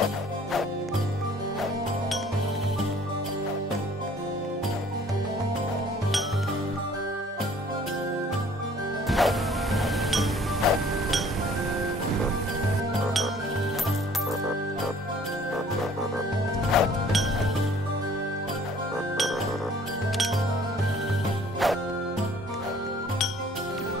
you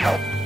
Ciao.